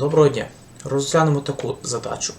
Доброго дня. Розглянемо таку задачу.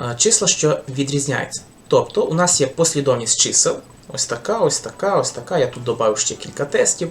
Е, Числа, що відрізняються. Тобто, у нас є послідовність чисел. Ось така, ось така, ось така. Я тут додав ще кілька тестів.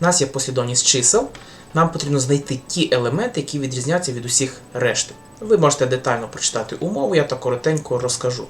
У нас є послідовність чисел. Нам потрібно знайти ті елементи, які відрізняються від усіх решти. Ви можете детально прочитати умову, я так коротенько розкажу.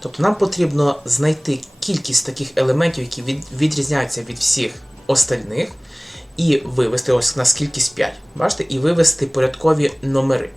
Тобто нам потрібно знайти кількість таких елементів, які відрізняються від всіх остальних, і вивести ось у нас кількість 5. Бачите, і вивести порядкові номери.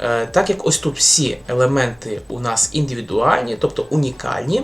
Е, так як ось тут всі елементи у нас індивідуальні, тобто унікальні,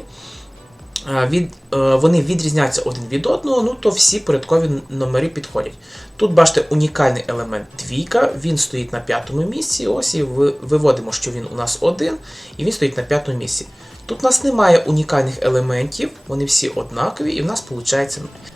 е, від, е, вони відрізняються один від одного, ну то всі порядкові номери підходять. Тут бачите унікальний елемент двійка, він стоїть на п'ятому місці. Ось і виводимо, що він у нас один, і він стоїть на п'ятому місці. Тут у нас немає унікальних елементів, вони всі однакові, і в нас виходить 0.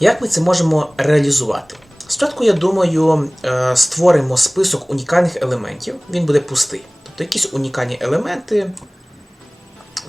Як ми це можемо реалізувати? Спочатку, я думаю, е, створимо список унікальних елементів, він буде пустий. Тобто якісь унікальні елементи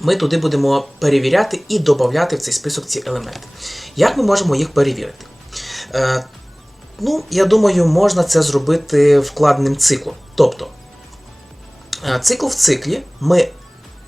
ми туди будемо перевіряти і додати в цей список ці елементи. Як ми можемо їх перевірити? Е, Ну, я думаю, можна це зробити вкладеним циклом. Тобто, е, цикл в циклі ми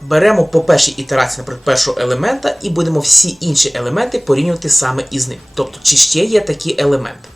беремо по першій ітерації, наприклад, першого елемента, і будемо всі інші елементи порівнювати саме із ним. Тобто, чи ще є такі елементи.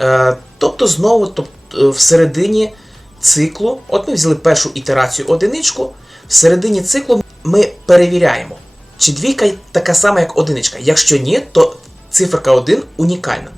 Е, Тобто, знову тобто, в середині циклу, от ми взяли першу ітерацію одиничку, в середині циклу ми перевіряємо, чи двійка така сама, як одиничка. Якщо ні, то циферка 1 унікальна.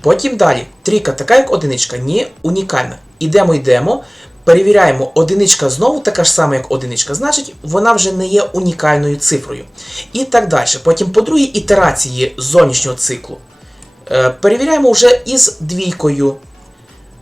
Потім далі, трійка така, як одиничка, ні, унікальна. Ідемо, йдемо, перевіряємо, одиничка знову така ж сама, як одиничка, значить, вона вже не є унікальною цифрою. І так далі. Потім по другій ітерації зовнішнього циклу. Е, Перевіряємо вже із двійкою.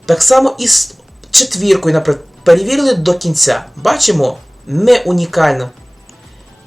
Так само і з четвіркою, наприклад, перевірили до кінця. Бачимо, не унікально.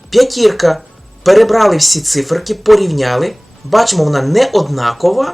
П'ятірка. Перебрали всі циферки, порівняли. Бачимо, вона не однакова.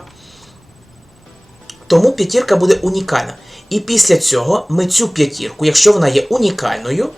Тому п'ятірка буде унікальна. І після цього ми цю п'ятірку, якщо вона є унікальною,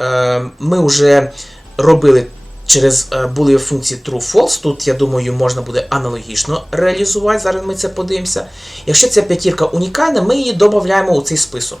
е, ми вже робили через е, були функції true-false. Тут, я думаю, можна буде аналогічно реалізувати. Зараз ми це подивимося. Якщо ця п'ятірка унікальна, ми її додаємо у цей список.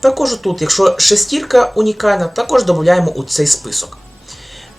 Також тут, якщо шестірка унікальна, також додаємо у цей список.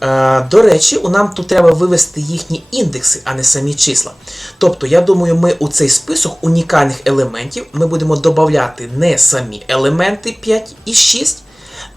Е, До речі, нам тут треба вивести їхні індекси, а не самі числа. Тобто, я думаю, ми у цей список унікальних елементів ми будемо додати не самі елементи 5 і 6,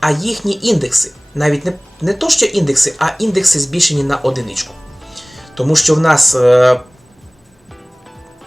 а їхні індекси. Навіть не, не то, що індекси, а індекси збільшені на одиничку. Тому що в нас е,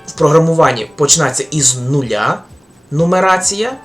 в програмуванні починається із нуля нумерація,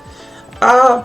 а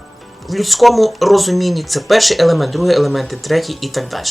в людському розумінні це перший елемент, другий елемент, третій і так далі.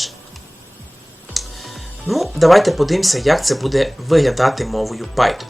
Ну, давайте подивимося, як це буде виглядати мовою Python.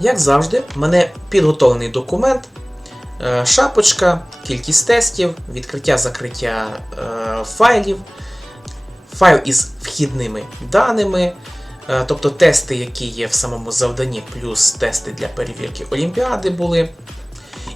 Як завжди, в мене підготовлений документ, е, шапочка, кількість тестів, відкриття-закриття е, файлів, файл із вхідними даними, е, тобто тести, які є в самому завданні, плюс тести для перевірки Олімпіади були.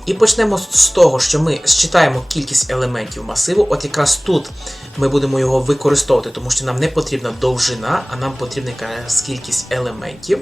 І почнемо з того, що ми считаємо кількість елементів масиву. От якраз тут ми будемо його використовувати, тому що нам не потрібна довжина, а нам потрібна якраз кількість елементів.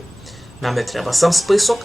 Нам не треба сам список.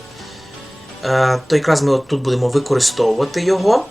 Е, То якраз ми от тут будемо використовувати його.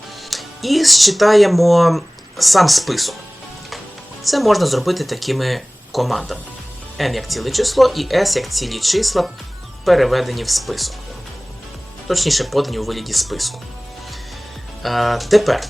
І считаємо сам список. Це можна зробити такими командами. n як ціле число і s як цілі числа переведені в список. Точніше, подані у вигляді списку. Е, тепер,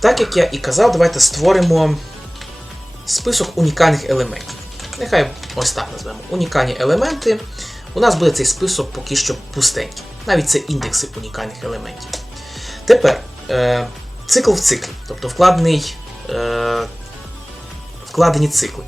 так як я і казав, давайте створимо список унікальних елементів. Нехай ось так назвемо. Унікальні елементи. У нас буде цей список поки що пустенький. Навіть це індекси унікальних елементів. Тепер е, цикл в циклі, тобто вкладений, е, вкладені цикли.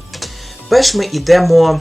Перш ми йдемо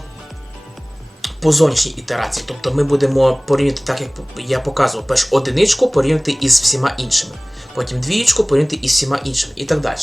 по зовнішній ітерації. Тобто ми будемо порівняти, так як я показував, перш одиничку порівняти із всіма іншими. Потім двієчку порівняти із всіма іншими і так далі.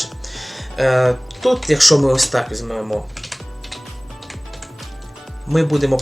Е, тут, якщо ми ось так візьмемо, ми будемо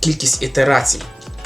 кількість ітерацій,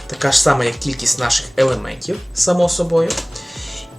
така ж сама, як кількість наших елементів, само собою.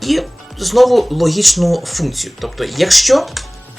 І знову логічну функцію. Тобто, якщо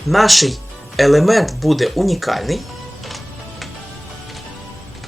наш елемент буде унікальний,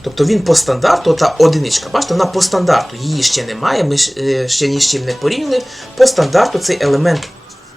Тобто він по стандарту, та одиничка. Бачите, вона по стандарту, її ще немає, ми е, ще ні з чим не порівняли. По стандарту цей елемент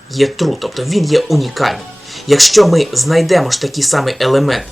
є true, тобто він є унікальним. Якщо ми знайдемо ж такий самий елемент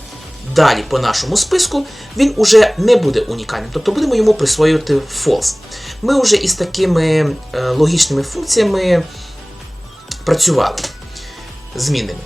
далі по нашому списку, він уже не буде унікальним, тобто будемо йому присвоювати false. Ми вже із такими е, логічними функціями працювали змінними.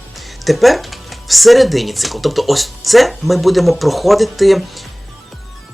Тепер всередині циклу, тобто ось це ми будемо проходити,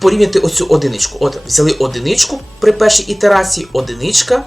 порівняти оцю одиничку. От взяли одиничку при першій ітерації, одиничка.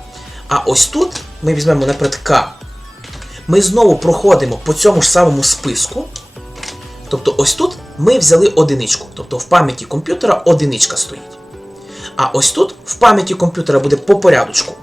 А ось тут ми візьмемо, наприклад, К. Ми знову проходимо по цьому ж самому списку. Тобто ось тут ми взяли одиничку. Тобто в пам'яті комп'ютера одиничка стоїть. А ось тут в пам'яті комп'ютера буде по порядочку.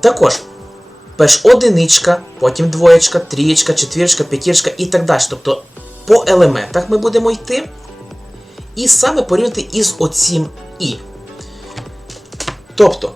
Також перш одиничка, потім двоєчка, трієчка, четвірочка, п'ятірочка і так далі. Тобто по елементах ми будемо йти. І саме порівняти із оцім І. Тобто,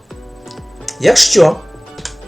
якщо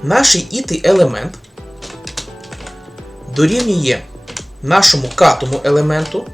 наш ітий елемент дорівнює нашому катому елементу,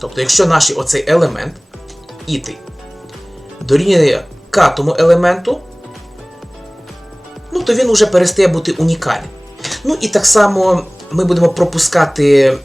тобто, якщо наш оцей елемент ітий дорівнює катому елементу, ну то він уже перестає бути унікальним. Ну і так само ми будемо пропускати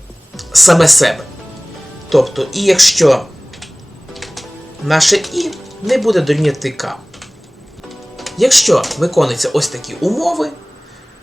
саме себе. Тобто, і якщо наше І не буде дорівнювати К. Якщо виконуються ось такі умови,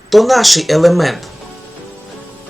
то наш елемент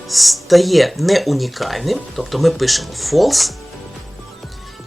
стає не унікальним, тобто ми пишемо false.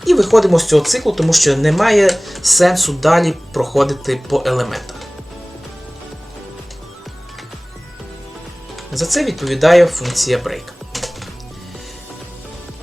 І виходимо з цього циклу, тому що немає сенсу далі проходити по елементах. За це відповідає функція break.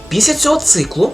Після цього циклу,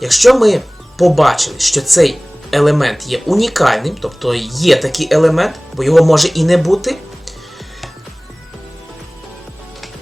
якщо ми побачили, що цей елемент є унікальним, тобто є такий елемент, бо його може і не бути,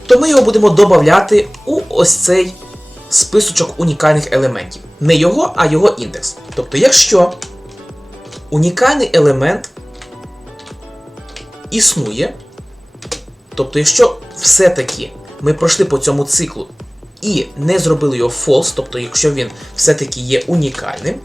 то ми його будемо додати у ось цей списочок унікальних елементів. Не його, а його індекс. Тобто, якщо унікальний елемент існує, тобто, якщо все-таки ми пройшли по цьому циклу і не зробили його false, тобто, якщо він все-таки є унікальним,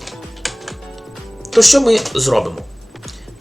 то що ми зробимо?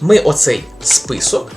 Ми оцей список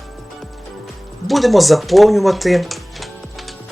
будемо заповнювати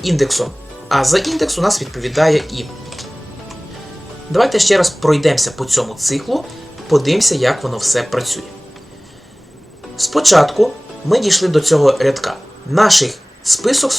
індексом. А за індекс у нас відповідає і. Давайте ще раз пройдемося по цьому циклу, подивимося, як воно все працює. Спочатку ми дійшли до цього рядка. Наш список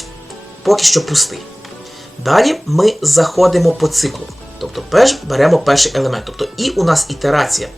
поки що пустий. Далі ми заходимо по циклу. Тобто перш беремо перший елемент. Тобто і у нас ітерація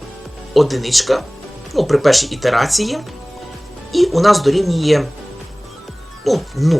одиничка, ну, при першій ітерації, і у нас дорівнює ну, 0.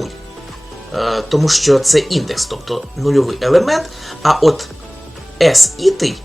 Е, тому що це індекс, тобто нульовий елемент. А от S ітий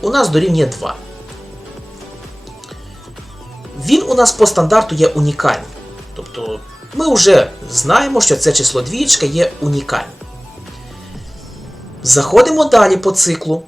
у нас дорівнює 2. Він у нас по стандарту є унікальним. Тобто ми вже знаємо, що це число двічка є унікальним. Заходимо далі по циклу.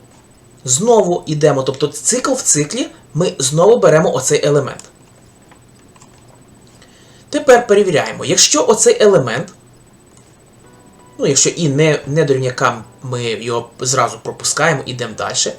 Знову йдемо, тобто цикл в циклі ми знову беремо оцей елемент. Тепер перевіряємо, якщо оцей елемент, ну, якщо і не, не дорівнює ми його зразу пропускаємо, йдемо далі.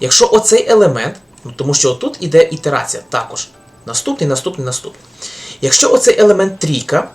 Якщо оцей елемент, ну, тому що тут іде ітерація також. Наступний, наступний, наступний. Якщо оцей елемент трійка,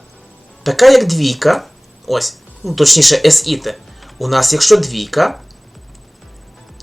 така як двійка, ось, ну, точніше, SIT, у нас, якщо двійка,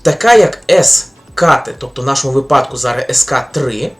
така як SKT, тобто в нашому випадку зараз SK3,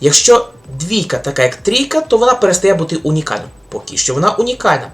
якщо двійка така як трійка, то вона перестає бути унікальною. Поки що вона унікальна.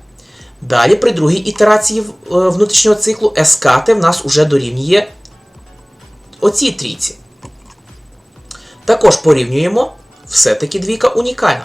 Далі, при другій ітерації внутрішнього циклу, SKT в нас уже дорівнює оцій трійці. Також порівнюємо, все-таки двійка унікальна.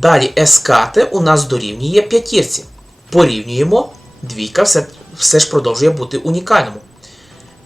Далі SKT у нас дорівнює п'ятірці. Порівнюємо, двійка все, все ж продовжує бути унікальному.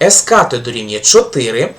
SKT дорівнює 4.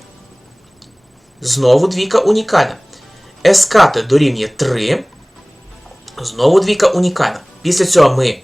Знову двійка унікальна. SKT дорівнює 3. Знову двійка унікальна. Після цього ми,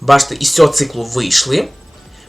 бачите, із цього циклу вийшли.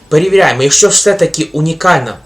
Перевіряємо, якщо все-таки унікальна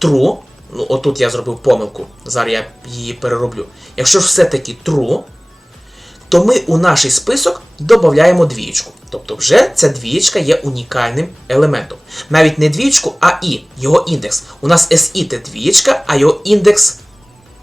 true, ну отут я зробив помилку, зараз я її перероблю. Якщо ж все-таки true, то ми у наш список додаємо двієчку. Тобто вже ця двієчка є унікальним елементом. Навіть не двієчку, а і, його індекс. У нас SI це двієчка, а його індекс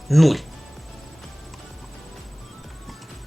0.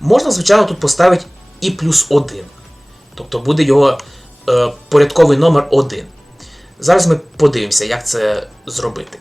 Можна, звичайно, тут поставити і плюс 1. Тобто буде його е, порядковий номер 1. Зараз ми подивимося, як це зробити.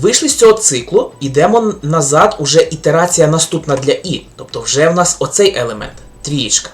Вийшли з цього циклу, йдемо назад, уже ітерація наступна для і. Тобто вже в нас оцей елемент, трієчка.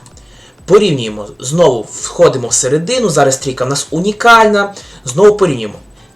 Порівнюємо, знову входимо всередину, зараз трійка в нас унікальна. Знову порівнюємо.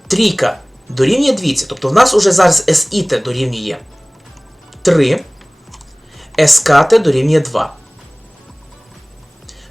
Трійка дорівнює двійці, тобто в нас уже зараз SIT дорівнює 3, SKT дорівнює 2.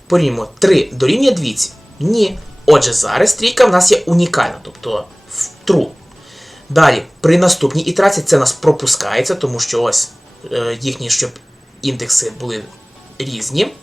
Порівнюємо 3 дорівнює двійці. Ні. Отже, зараз трійка в нас є унікальна, тобто в true. Далі, при наступній ітерації це нас пропускається, тому що ось е, їхні, щоб індекси були різні.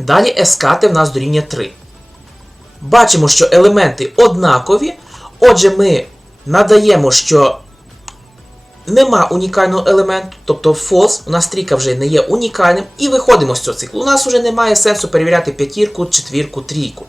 Далі SKT в нас дорівнює 3. Бачимо, що елементи однакові. Отже, ми надаємо, що нема унікального елементу, тобто false, у нас трійка вже не є унікальним, і виходимо з цього циклу. У нас вже немає сенсу перевіряти п'ятірку, четвірку, трійку.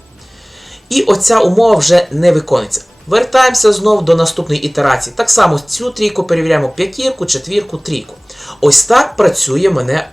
І оця умова вже не виконується. Вертаємося знову до наступної ітерації. Так само цю трійку перевіряємо п'ятірку, четвірку, трійку. Ось так працює мене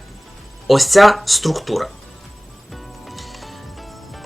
ось ця структура.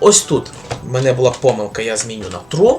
Ось тут в мене була помилка, я зміню на true.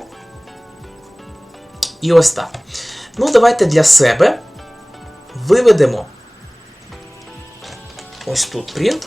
І ось так. Ну, давайте для себе виведемо ось тут print.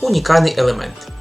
Унікальний елемент.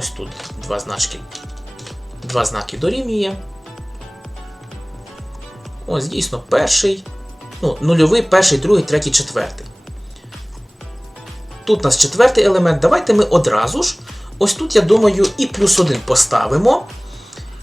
Ось тут два значки. Два знаки дорівнює. Ось дійсно перший. Ну, нульовий, перший, другий, третій, четвертий. Тут у нас четвертий елемент. Давайте ми одразу ж. Ось тут, я думаю, і плюс один поставимо.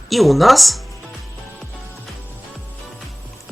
І у нас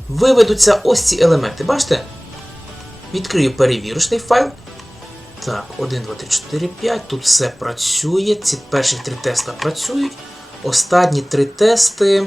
виведуться ось ці елементи. Бачите? Відкрию перевірочний файл. Так, 1, 2, 3, 4, 5. Тут все працює. Ці перші три теста працюють. Останні три тести.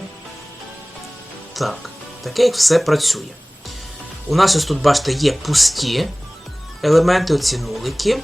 Так, таке як все працює. У нас ось тут, бачите, є пусті елементи, оці нулики.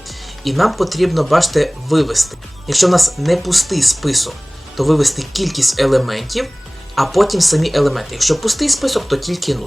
І нам потрібно, бачите, вивести. Якщо в нас не пустий список, то вивести кількість елементів, а потім самі елементи. Якщо пустий список, то тільки 0.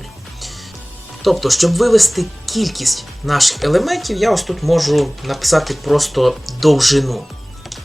Тобто, щоб вивести кількість наших елементів, я ось тут можу написати просто довжину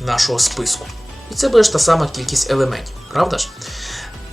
нашого списку. І це буде ж та сама кількість елементів, правда ж?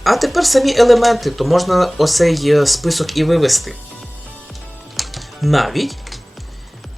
А тепер самі елементи, то можна оцей е, список і вивести. Навіть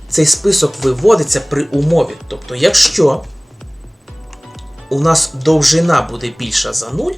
цей список виводиться при умові. Тобто, якщо у нас довжина буде більша за 0,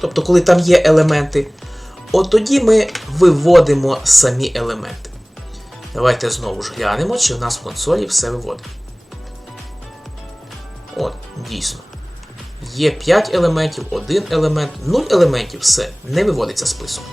тобто, коли там є елементи, от тоді ми виводимо самі елементи. Давайте знову ж глянемо, чи в нас в консолі все виводить. От, дійсно. Є 5 елементів, 1 елемент, 0 елементів, все, не виводиться список.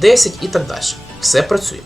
10 і так далі. Все працює.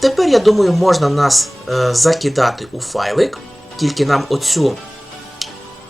Тепер, я думаю, можна нас е, закидати у файлик, тільки нам оцю,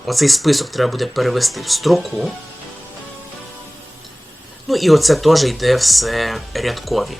оцей список треба буде перевести в строку. Ну і оце теж йде все рядкові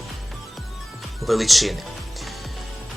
величини.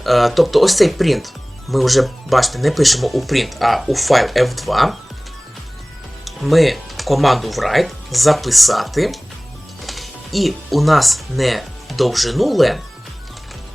Е, тобто ось цей print ми вже, бачите, не пишемо у print, а у файл F2. Ми команду write записати. І у нас не довжину len,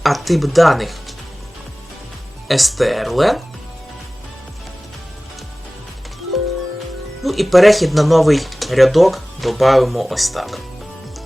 а тип даних strlen. Ну і перехід на новий рядок додамо ось так.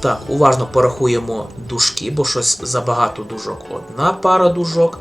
Так, уважно порахуємо дужки, бо щось забагато дужок. Одна пара дужок,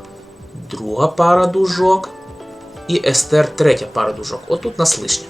друга пара дужок і str третя пара дужок. Отут нас лишня.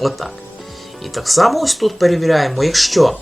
Отак. І так само ось тут перевіряємо, якщо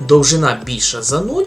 довжина більша за 0,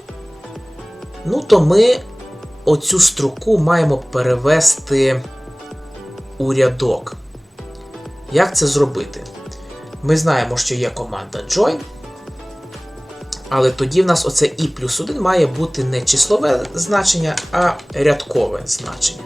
ну то ми оцю строку маємо перевести у рядок. Як це зробити? Ми знаємо, що є команда join, але тоді в нас оце і плюс 1 має бути не числове значення, а рядкове значення.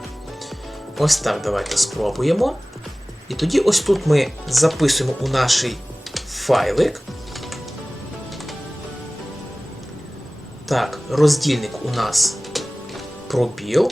Ось так давайте спробуємо. І тоді ось тут ми записуємо у наш файлик. Так, роздільник у нас пробіл.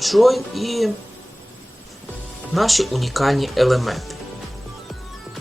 Join і наші унікальні елементи.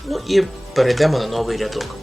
Ну і перейдемо на новий рядок.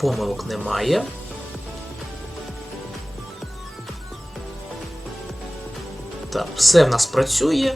Помилок немає. Так, все в нас працює.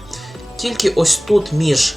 Тільки ось тут між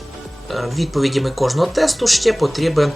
е, відповідями кожного тесту ще потрібен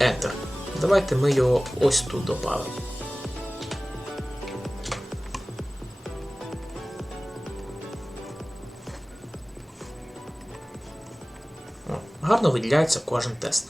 Enter. Давайте ми його ось тут додамо. Гарно виділяється кожен тест.